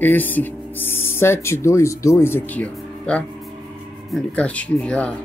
esse 722 aqui, ó, tá? alicate que já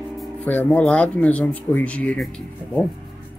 foi amolado, nós vamos corrigir ele aqui, tá bom?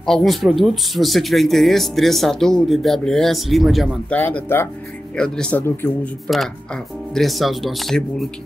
Alguns produtos, se você tiver interesse, dressador DWS, lima diamantada, tá? É o dressador que eu uso para dressar os nossos rebolos aqui.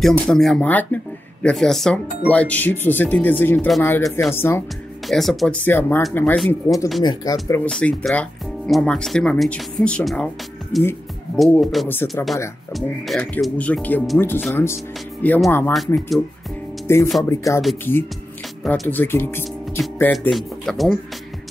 Temos também a máquina de afiação, White Chip. Se você tem desejo de entrar na área de afiação, essa pode ser a máquina mais em conta do mercado para você entrar. Uma máquina extremamente funcional e boa para você trabalhar, tá bom? É a que eu uso aqui há muitos anos e é uma máquina que eu tenho fabricado aqui para todos aqueles que, que pedem, tá bom?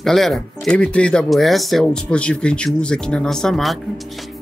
Galera, M3WS é o dispositivo que a gente usa aqui na nossa máquina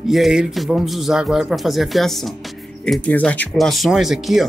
e é ele que vamos usar agora para fazer a fiação. Ele tem as articulações aqui, ó,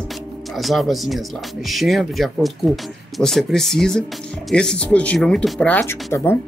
as avazinhas lá, mexendo de acordo com o que você precisa. Esse dispositivo é muito prático, tá bom?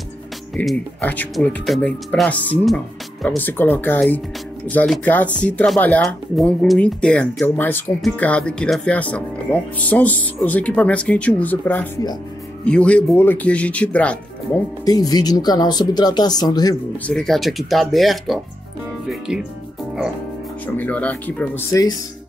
Ele articula aqui também para cima, para você colocar aí os alicates e trabalhar o ângulo interno, que é o mais complicado aqui da afiação, tá bom? São os, os equipamentos que a gente usa para afiar. E o rebolo aqui a gente hidrata, tá bom? Tem vídeo no canal sobre hidratação do rebolo. Esse alicate aqui tá aberto, ó. Vamos ver aqui. Ó, deixa eu melhorar aqui para vocês.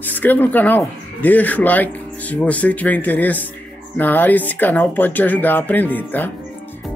Se inscreva no canal, deixa o like. Se você tiver interesse na área, esse canal pode te ajudar a aprender, tá?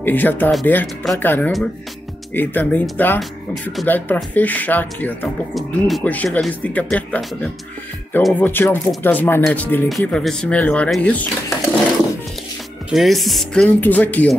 Ele já tá aberto pra caramba. Ele também tá com dificuldade para fechar aqui, ó. Tá um pouco duro. Quando chega ali, você tem que apertar, tá vendo? Então eu vou tirar um pouco das manetes dele aqui para ver se melhora isso. Que é esses cantos aqui, ó.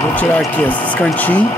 Vou tirar aqui esses cantinhos.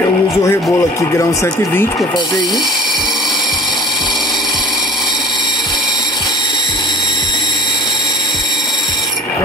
Eu uso o rebolo aqui grão 120 para fazer isso.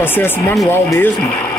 Processo manual mesmo.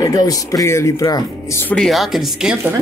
Pegar o spray ali para esfriar, que ele esquenta, né?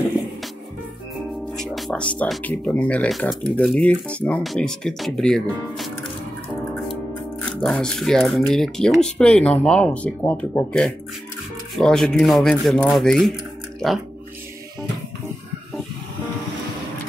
Deixa eu afastar aqui para não melecar tudo ali, senão tem escrito que briga. Dá uma esfriada nele aqui. É um spray normal, você compra em qualquer loja de 99 aí, tá?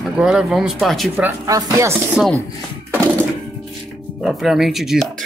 Agora vamos partir para afiação propriamente dita.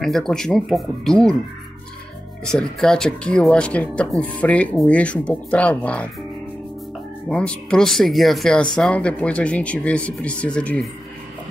Ainda continua um pouco duro, esse alicate aqui, eu acho que ele está com freio, o eixo um pouco travado. Vamos prosseguir a fiação, depois a gente vê se precisa de,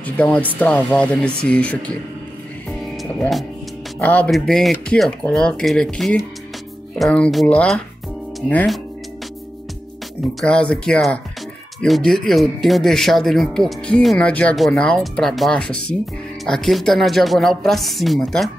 de dar uma destravada nesse eixo aqui. Tá bom? Abre bem aqui, ó, coloca ele aqui para angular, né? No caso aqui, a, eu, eu tenho deixado ele um pouquinho na diagonal para baixo assim. Aqui ele está na diagonal para cima, tá?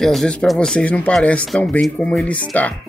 Que às vezes para vocês não parece tão bem como ele está.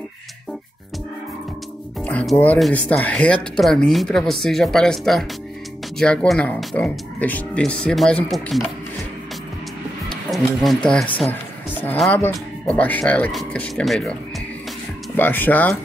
Agora ele está reto para mim, para vocês já parece estar diagonal. Então, deixa descer mais um pouquinho. Vamos levantar essa, essa aba, vou baixar ela aqui, que acho que é melhor. Vou baixar,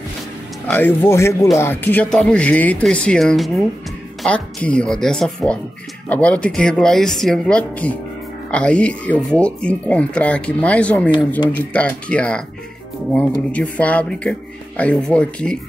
aí eu vou regular. Aqui já está no jeito esse ângulo aqui, ó, dessa forma. Agora eu tenho que regular esse ângulo aqui. Aí eu vou encontrar aqui mais ou menos onde está aqui a, o ângulo de fábrica. Aí eu vou aqui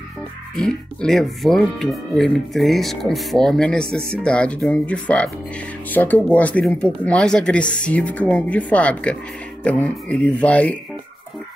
e levanto o M3 conforme a necessidade do ângulo de fábrica. Só que eu gosto dele um pouco mais agressivo que o ângulo de fábrica. Então ele vai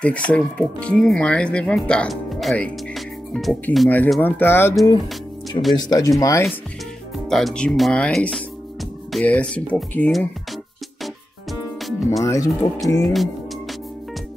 ter que ser um pouquinho mais levantado. Aí, um pouquinho mais levantado. Deixa eu ver se está demais. Tá demais. Desce um pouquinho mais um pouquinho.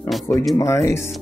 Não foi demais.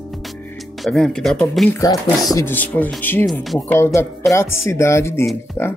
Tá vendo que dá para brincar com esse dispositivo por causa da praticidade dele, tá?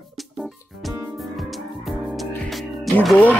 Ligou.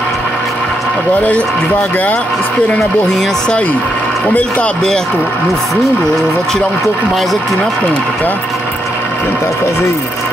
Agora é devagar, esperando a borrinha sair. Como ele tá aberto no fundo, eu vou tirar um pouco mais aqui na ponta, tá? Vou tentar fazer isso.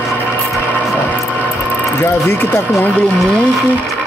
Já vi que tá com um ângulo muito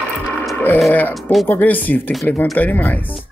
é, pouco agressivo, tem que levantar ele mais.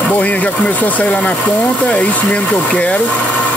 A borrinha já começou a sair lá na ponta, é isso mesmo que eu quero,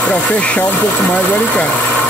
para fechar um pouco mais o alicate.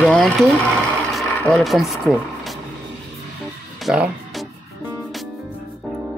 Pronto. Olha como ficou. Tá?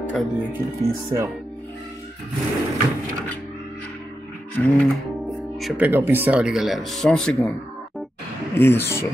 Cadê aquele pincel? Hum, deixa eu pegar o pincel ali, galera. Só um segundo. Isso.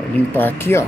Vou limpar aqui, ó.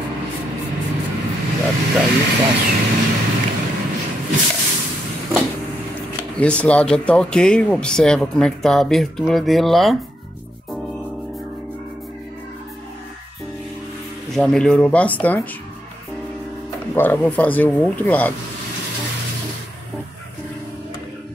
Vai ficar aí fácil. Esse lado já tá ok. Observa como é que tá a abertura dele lá. Já melhorou bastante. Agora vou fazer o outro lado.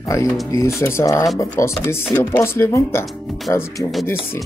Aí eu desço essa aba, posso descer ou posso levantar. No caso aqui eu vou descer.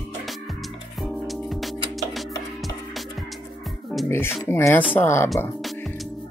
E mexo com essa aba.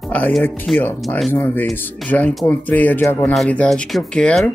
Aí aqui, ó, mais uma vez, já encontrei a diagonalidade que eu quero.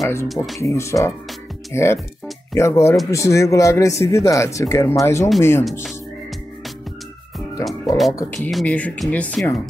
Mais um pouquinho só, reto. E agora eu preciso regular a agressividade, se eu quero mais ou menos. Então, coloco aqui e mexo aqui nesse ângulo.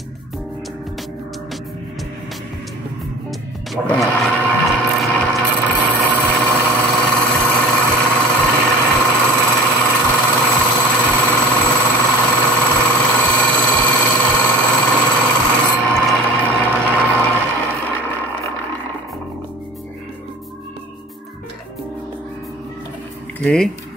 Pronto.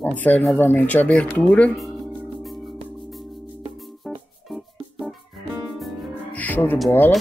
Confere novamente a abertura. Show de bola.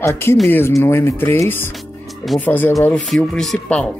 Aqui mesmo no M3, eu vou fazer agora o fio principal.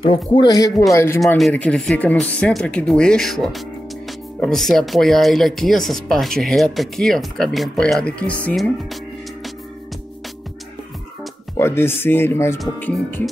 Procura regular ele de maneira que ele fica no centro aqui do eixo, ó. Pra você apoiar ele aqui, essas partes retas aqui, ó. Ficar bem apoiado aqui em cima. Pode descer ele mais um pouquinho aqui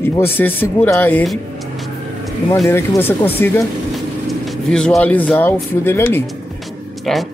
e você segurar ele de maneira que você consiga visualizar o fio dele ali, tá?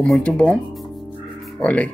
Ficou muito bom. Olha aí.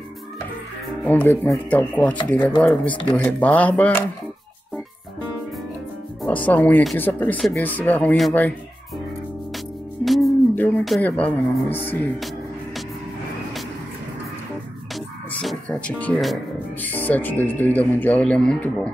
Vamos ver como é que tá o corte dele agora. Vamos ver se deu rebarba. Passa a unha aqui só para perceber se a unha vai... Hum, não deu muita rebarba não. Esse... Esse alicate aqui, o 722 da Mundial, ele é muito bom.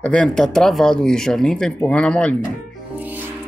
Tá vendo? Tá travado isso, já nem tá empurrando a molinha.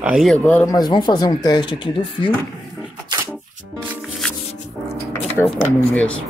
Aí agora, mas vamos fazer um teste aqui do fio papel comum mesmo.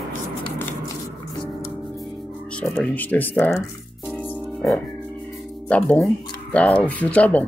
Só pra gente testar. Ó, tá bom, tá, o fio tá bom.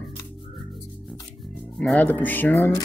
Nada puxando,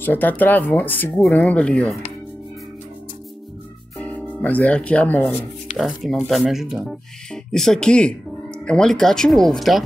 só tá travando, segurando ali, ó. Mas é aqui a mola, tá? Que não tá me ajudando. Isso aqui é um alicate novo, tá?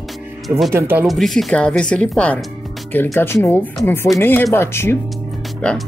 Eu vou tentar lubrificar, ver se ele para. Que é alicate novo, não foi nem rebatido, tá?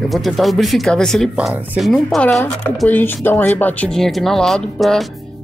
Eu vou tentar lubrificar, ver se ele para. Se ele não parar, depois a gente dá uma rebatidinha aqui no lado para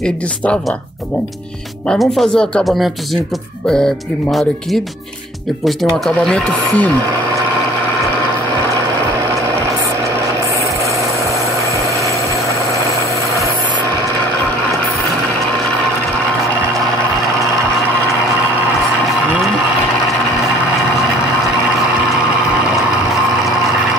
ele destravar, tá bom? Mas vamos fazer o acabamentozinho é, primário aqui. Depois tem um acabamento fino.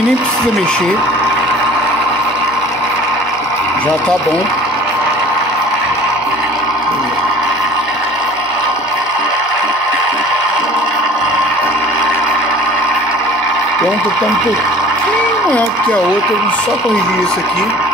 Aqui nem precisa mexer. Já tá bom. Pronto, tá um pouquinho maior que a outra. Vou só corrigir isso aqui.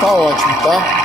tá ótimo, tá?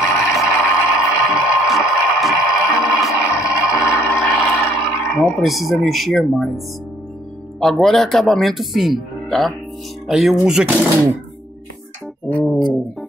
Não precisa mexer mais. Agora é acabamento fino, tá? Aí eu uso aqui o, o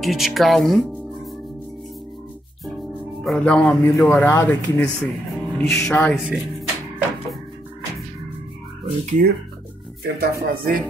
kit K1 para dar uma melhorada aqui nesse lixar esse aqui tentar fazer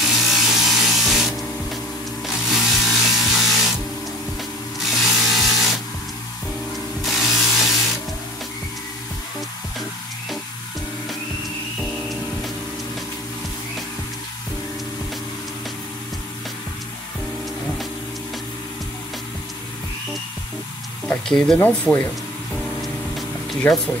Aqui ainda não foi, ó. Aqui já foi.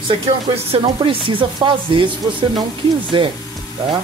Isso aqui é uma coisa que você não precisa fazer se você não quiser, tá?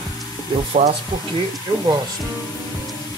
Eu faço porque eu gosto.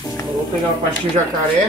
Eu vou pegar a pastinha de jacaré,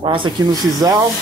passa aqui no sisal,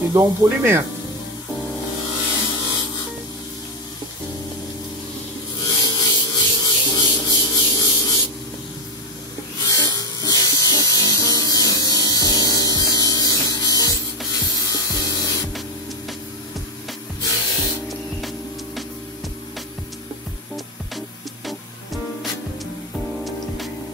e dou um polimento.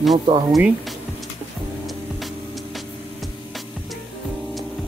Não tá ruim.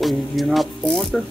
Corridinho na ponta.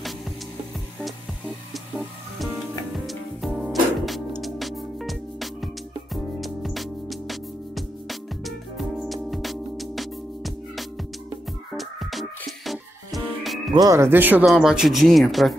Agora, deixa eu dar uma batidinha para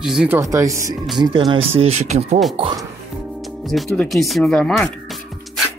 desentortar esse, desempenar esse eixo aqui um pouco. Fazer tudo aqui em cima da máquina,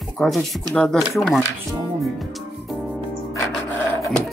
por causa da dificuldade da filmagem. Só um momento.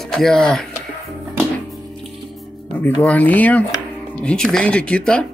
Aqui é a bigorninha. A gente vende aqui, tá?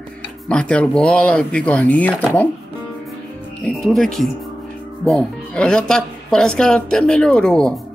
Martelo bola, bigorninha, tá bom? Tem tudo aqui. Bom, ela já tá. Parece que ela até melhorou.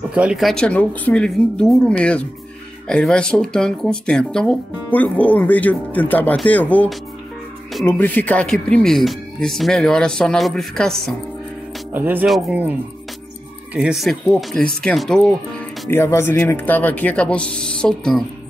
Porque o alicate é novo, costuma ele vir duro mesmo. Aí ele vai soltando com os tempos. Então vou, vou, em vez de eu tentar bater, eu vou lubrificar aqui primeiro. Se melhora só na lubrificação. Às vezes é algum que ressecou, porque esquentou e a vaselina que estava aqui acabou soltando.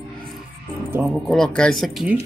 Então vou colocar isso aqui.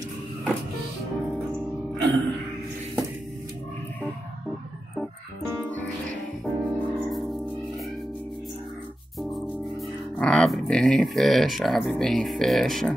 Abre bem, fecha, abre bem, fecha.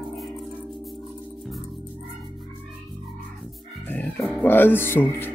É, tá quase solto.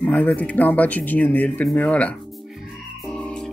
Mas vai ter que dar uma batidinha nele para ele melhorar.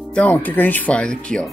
Então, o que, que a gente faz aqui, ó?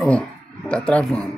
Ó, tá travando.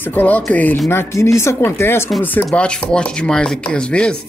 Você coloca ele na quina e isso acontece quando você bate forte demais aqui às vezes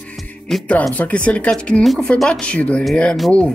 e trava. Só que esse alicate aqui nunca foi batido, ele é novo,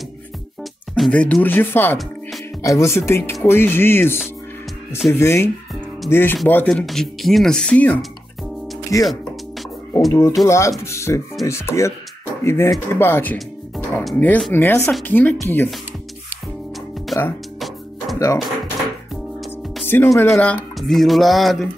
veio duro de fábrica. Aí você tem que corrigir isso. Você vem, deixa, bota ele de quina assim, ó, aqui, ó, ou do outro lado, você para esquerda e vem aqui e bate. Ó, nessa quina aqui, ó, tá? Então, se não melhorar, vira o lado,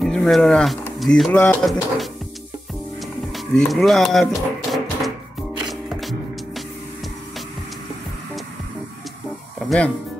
Vídeo melhorar. Vira o lado. Vira o lado. Tá vendo?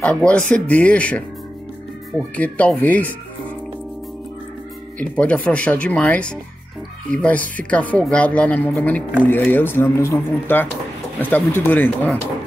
Agora você deixa, porque talvez ele pode afrouxar demais e vai ficar folgado lá na mão da manicure. Aí os lâminas não vão estar, tá, mas tá muito duro ainda. Ó.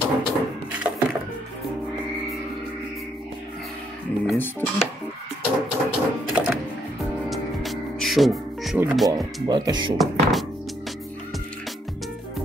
Agora tá show.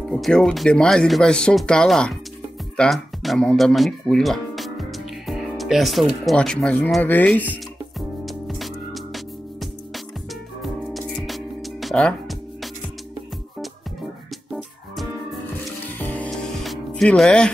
Porque o demais ele vai soltar lá, tá? Na mão da manicure lá. Testa o corte mais uma vez. Tá? Filé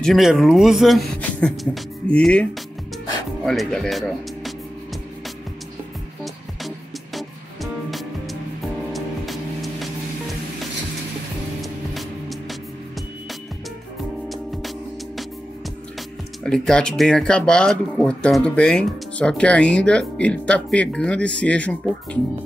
de merluza e olha aí, galera, ó. Alicate bem acabado, cortando bem, só que ainda ele tá pegando esse eixo um pouquinho.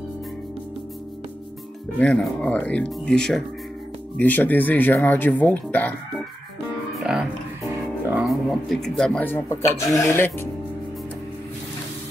Tá vendo? Ó, ele deixa, deixa a desejar na hora de voltar, tá? Então vamos ter que dar mais uma pacadinha nele aqui.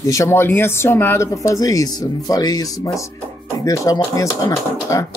Deixa a molinha acionada para fazer isso. Eu não falei isso, mas tem que deixar a molinha acionada, tá?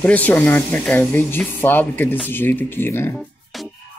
Impressionante, né, cara? Veio de fábrica desse jeito aqui, né?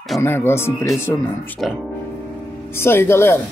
É um negócio impressionante, tá? Isso aí, galera.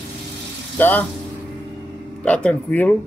Tá? Tá tranquilo.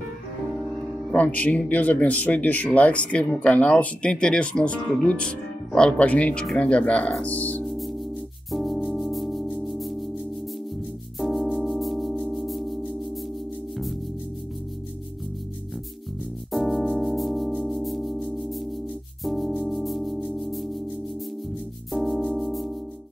Prontinho. Deus abençoe. Deixa o like, inscreva no canal. Se tem interesse nos nossos produtos, fala com a gente. Grande abraço.